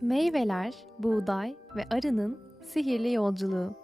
Meyveler, buğday ve arının sihirli yolculuğu.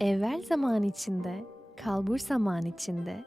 Evvel zaman içinde, kalbur zaman içinde,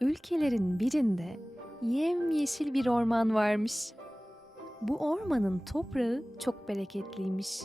ülkelerin birinde yemyeşil bir orman varmış. Bu ormanın toprağı çok bereketliymiş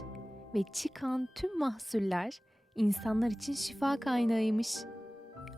ve çıkan tüm mahsuller insanlar için şifa kaynağıymış.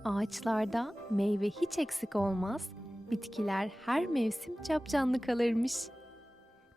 Ağaçlarda meyve hiç eksik olmaz, bitkiler her mevsim capcanlı kalırmış.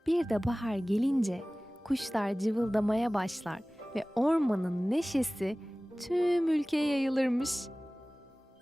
Bir de bahar gelince kuşlar cıvıldamaya başlar ve ormanın neşesi tüm ülkeye yayılırmış.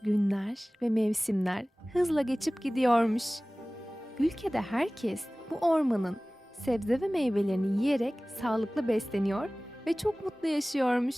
Günler ve mevsimler hızla geçip gidiyormuş. Ülkede herkes bu ormanın sebze ve meyvelerini yiyerek sağlıklı besleniyor ve çok mutlu yaşıyormuş.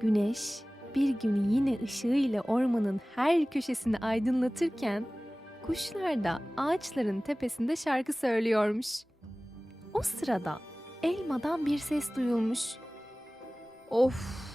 Güneş bir gün yine ışığıyla ormanın her köşesini aydınlatırken kuşlar da ağaçların tepesinde şarkı söylüyormuş. O sırada elmadan bir ses duyulmuş. Of!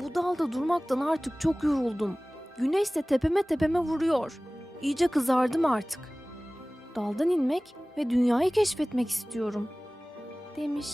Bu dalda durmaktan artık çok yoruldum. Güneş de tepeme tepeme vuruyor. İyice kızardım artık. Daldan inmek ve dünyayı keşfetmek istiyorum. demiş.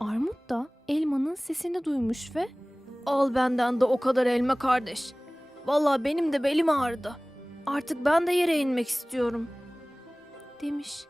Armut da elmanın sesini duymuş ve Al benden de o kadar elma kardeş. Vallahi benim de belim ağrıdı. Artık ben de yere inmek istiyorum. demiş.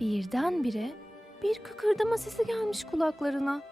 Birdenbire bir kıkırdama sesi gelmiş kulaklarına.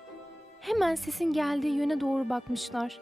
Hemen sesin geldiği yöne doğru bakmışlar.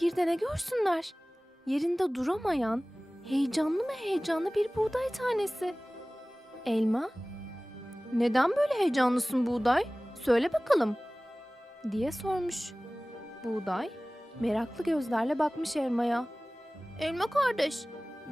Bir de ne görsünler? Yerinde duramayan, heyecanlı mı heyecanlı bir buğday tanesi. Elma Neden böyle heyecanlısın buğday? Söyle bakalım. diye sormuş. Buğday meraklı gözlerle bakmış elmaya. Elma kardeş,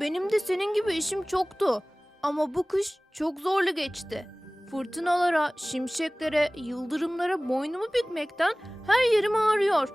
benim de senin gibi işim çoktu. Ama bu kış çok zorlu geçti. Fırtınalara, şimşeklere, yıldırımlara boynumu bükmekten her yerim ağrıyor.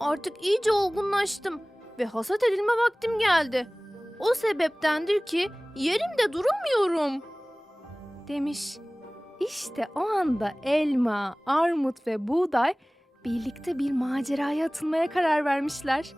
Artık iyice olgunlaştım ve hasat edilme vaktim geldi. O sebeptendir ki yerimde duramıyorum. demiş. İşte o anda elma, armut ve buğday birlikte bir maceraya atılmaya karar vermişler.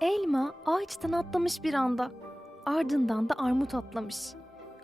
Elma ağaçtan atlamış bir anda. Ardından da armut atlamış.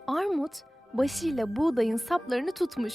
Armut başıyla buğdayın saplarını tutmuş.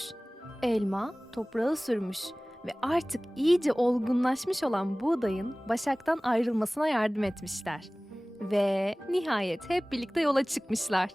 Elma toprağı sürmüş ve artık iyice olgunlaşmış olan buğdayın başaktan ayrılmasına yardım etmişler. Ve nihayet hep birlikte yola çıkmışlar.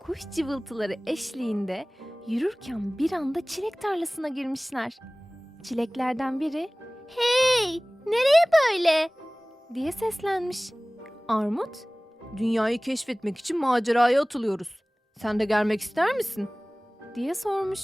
Kuş cıvıltıları eşliğinde yürürken bir anda çilek tarlasına girmişler. Çileklerden biri Hey, nereye böyle? diye seslenmiş. Armut Dünyayı keşfetmek için maceraya atılıyoruz. Sen de gelmek ister misin? diye sormuş.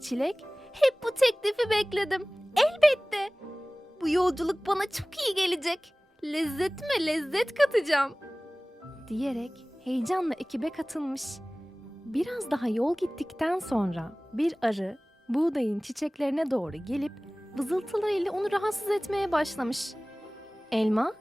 Çilek Hep bu teklifi bekledim. Elbette. Bu yolculuk bana çok iyi gelecek. Lezzetime lezzet katacağım. diyerek heyecanla ekibe katılmış. Biraz daha yol gittikten sonra bir arı buğdayın çiçeklerine doğru gelip vızıltılarıyla onu rahatsız etmeye başlamış. Elma,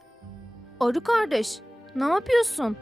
Arı kardeş, ne yapıyorsun?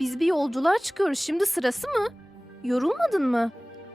Biz bir yolculuğa çıkıyoruz. Şimdi sırası mı? Yorulmadın mı?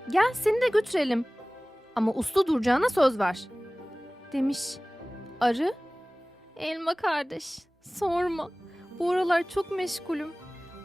Gel seni de götürelim. Ama uslu duracağına söz ver. demiş. Arı, Elma kardeş, sorma. Bu aralar çok meşgulüm.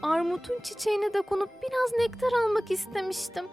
Armutun çiçeğine de konup biraz nektar almak istemiştim.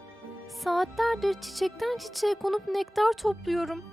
Saatlerdir çiçekten çiçeğe konup nektar topluyorum.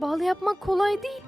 Bal yapmak kolay değil.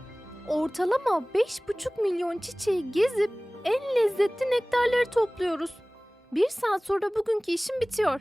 Ortalama 5,5 milyon çiçeği gezip en lezzetli nektarları topluyoruz. Bir saat sonra bugünkü işim bitiyor.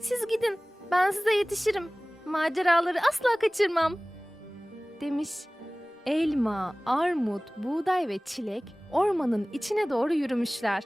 Siz gidin, ben size yetişirim. Maceraları asla kaçırmam. Demiş. Elma, armut, buğday ve çilek ormanın içine doğru yürümüşler.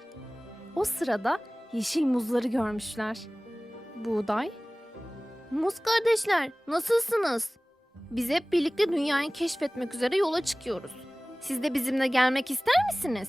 O sırada yeşil muzları görmüşler. Buğday, Muz kardeşler, nasılsınız? Biz hep birlikte dünyayı keşfetmek üzere yola çıkıyoruz. Siz de bizimle gelmek ister misiniz?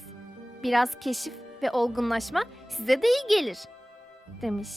Biraz keşif ve olgunlaşma size de iyi gelir. demiş.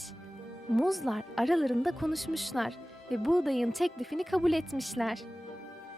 Muzlar aralarında konuşmuşlar ve buğdayın teklifini kabul etmişler.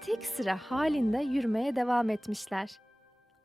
Tek sıra halinde yürümeye devam etmişler.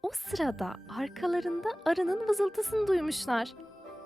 O sırada arkalarında arının vızıltısını duymuşlar.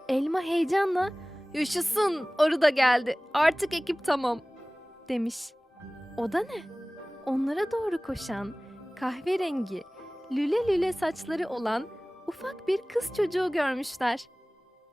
Elma heyecanla Yaşasın, arı da geldi. Artık ekip tamam. demiş. O da ne? Onlara doğru koşan, kahverengi, lüle lüle saçları olan ufak bir kız çocuğu görmüşler.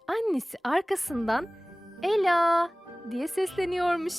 Annesi arkasından Ela diye sesleniyormuş.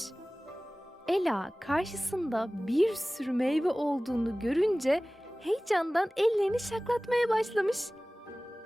Ela karşısında bir sürü meyve olduğunu görünce heyecandan ellerini şaklatmaya başlamış.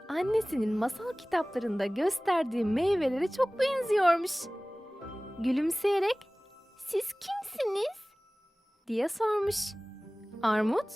Annesinin masal kitaplarında gösterdiği meyvelere çok benziyormuş. Gülümseyerek "Siz kimsiniz?" diye sormuş. Armut,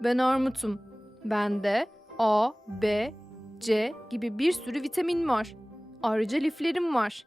"Ben armutum. Bende A, B, C gibi bir sürü vitamin var. Ayrıca liflerim var.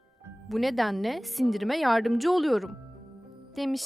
Bu nedenle sindirime yardımcı oluyorum." demiş.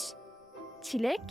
Çilek,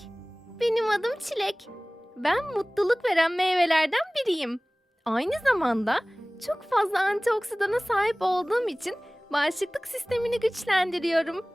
"Benim adım Çilek. Ben mutluluk veren meyvelerden biriyim. Aynı zamanda çok fazla antioksidana sahip olduğum için bağışıklık sistemini güçlendiriyorum.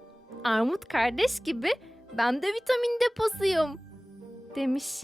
Armut kardeş gibi ben de vitamin deposuyum." demiş.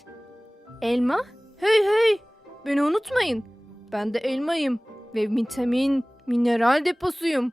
Elma, "Hey hey, beni unutmayın. Ben de elmayım ve vitamin, mineral deposuyum.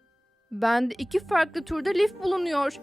Bende iki farklı türde lif bulunuyor.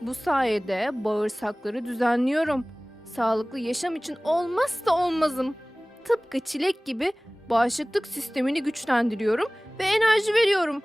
Bu sayede bağırsakları düzenliyorum. Sağlıklı yaşam için olmazsa olmazım. Tıpkı çilek gibi bağışıklık sistemini güçlendiriyorum ve enerji veriyorum."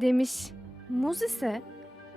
demiş. Muz ise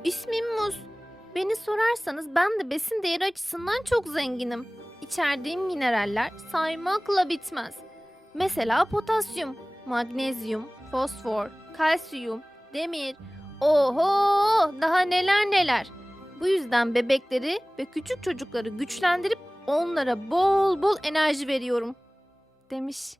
İsmim Muz. Beni sorarsanız ben de besin değeri açısından çok zenginim. İçerdiğim mineraller saymakla bitmez. Mesela potasyum, magnezyum, fosfor, kalsiyum, demir. Oho, daha neler neler. Bu yüzden bebekleri ve küçük çocukları güçlendirip onlara bol bol enerji veriyorum. demiş.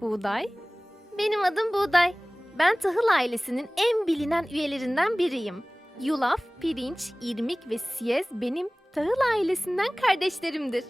Buğday, Benim adım Buğday. Ben tahıl ailesinin en bilinen üyelerinden biriyim. Yulaf, pirinç, irmik ve siyez benim tahıl ailesinden kardeşlerimdir.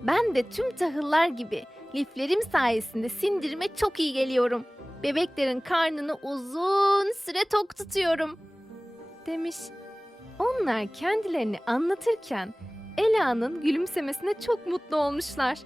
Ben de tüm tahıllar gibi liflerim sayesinde sindirime çok iyi geliyorum. Bebeklerin karnını uzun süre tok tutuyorum. demiş. Onlar kendilerini anlatırken Ela'nın gülümsemesine çok mutlu olmuşlar.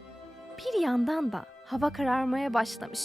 Bir yandan da hava kararmaya başlamış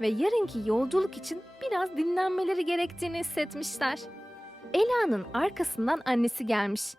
ve yarınki yolculuk için biraz dinlenmeleri gerektiğini hissetmişler. Ela'nın arkasından annesi gelmiş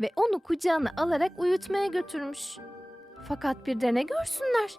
ve onu kucağına alarak uyutmaya götürmüş. Fakat bir de ne görsünler?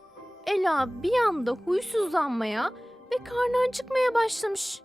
Ela bir anda huysuzlanmaya ve karnı acıkmaya başlamış.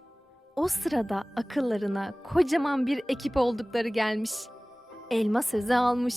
O sırada akıllarına kocaman bir ekip oldukları gelmiş. Elma sözü almış.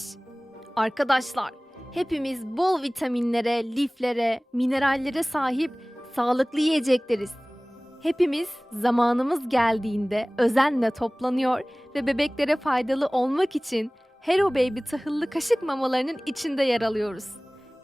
Arkadaşlar, hepimiz bol vitaminlere, liflere, minerallere sahip sağlıklı yiyecekleriz. Hepimiz zamanımız geldiğinde özenle toplanıyor ve bebeklere faydalı olmak için Hero Baby tahıllı kaşık mamalarının içinde yer alıyoruz.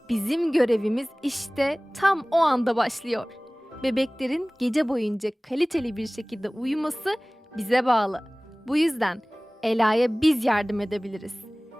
Bizim görevimiz işte tam o anda başlıyor bebeklerin gece boyunca kaliteli bir şekilde uyuması bize bağlı. Bu yüzden Ela'ya biz yardım edebiliriz.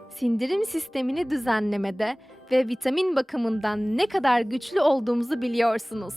Sindirim sistemini düzenlemede ve vitamin bakımından ne kadar güçlü olduğumuzu biliyorsunuz.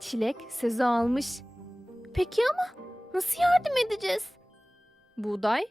Çilek sözü almış. Peki ama nasıl yardım edeceğiz? Buğday,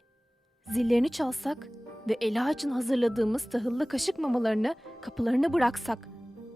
zillerini çalsak ve Ela için hazırladığımız tahıllı kaşık mamalarını kapılarına bıraksak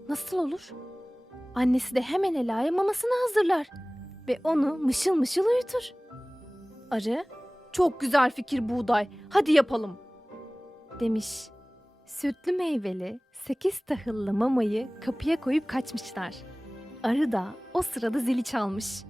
nasıl olur? Annesi de hemen Ela'ya mamasını hazırlar ve onu mışıl mışıl uyutur. Arı, çok güzel fikir buğday, hadi yapalım demiş. Sütlü meyveli sekiz tahıllı mamayı kapıya koyup kaçmışlar. Arı da o sırada zili çalmış.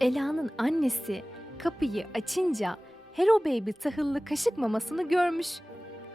Ela'nın annesi kapıyı açınca Hero Baby tahıllı kaşık mamasını görmüş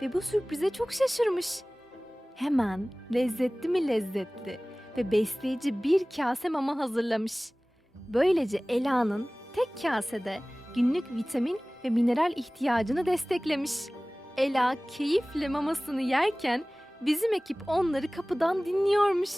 ve bu sürprize çok şaşırmış. Hemen lezzetli mi lezzetli ve besleyici bir kase mama hazırlamış. Böylece Ela'nın tek kasede günlük vitamin ve mineral ihtiyacını desteklemiş. Ela keyifle mamasını yerken bizim ekip onları kapıdan dinliyormuş.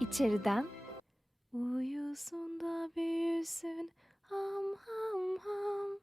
İçeriden Uyusun da büyüsün ham ham ham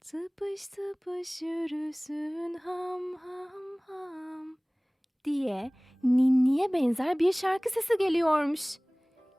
Tıpış tıpış yürüsün ham ham ham diye ninniye benzer bir şarkı sesi geliyormuş.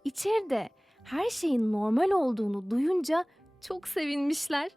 İçeride her şeyin normal olduğunu duyunca çok sevinmişler.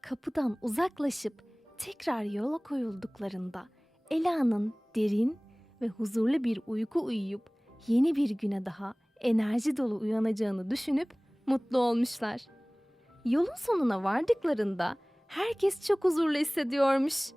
Kapıdan uzaklaşıp tekrar yola koyulduklarında Ela'nın derin ve huzurlu bir uyku uyuyup yeni bir güne daha enerji dolu uyanacağını düşünüp mutlu olmuşlar. Yolun sonuna vardıklarında herkes çok huzurlu hissediyormuş.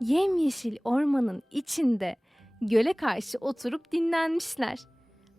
Yemyeşil ormanın içinde göle karşı oturup dinlenmişler.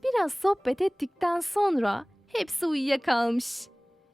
Biraz sohbet ettikten sonra hepsi uyuyakalmış.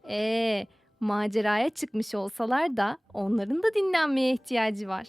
Ee, Maceraya çıkmış olsalar da onların da dinlenmeye ihtiyacı var.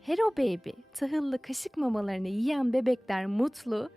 Hero Baby, tahıllı kaşık mamalarını yiyen bebekler mutlu,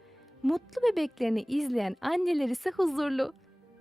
mutlu bebeklerini izleyen anneler ise huzurlu.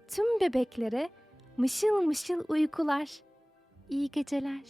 Tüm bebeklere mışıl mışıl uykular. İyi geceler.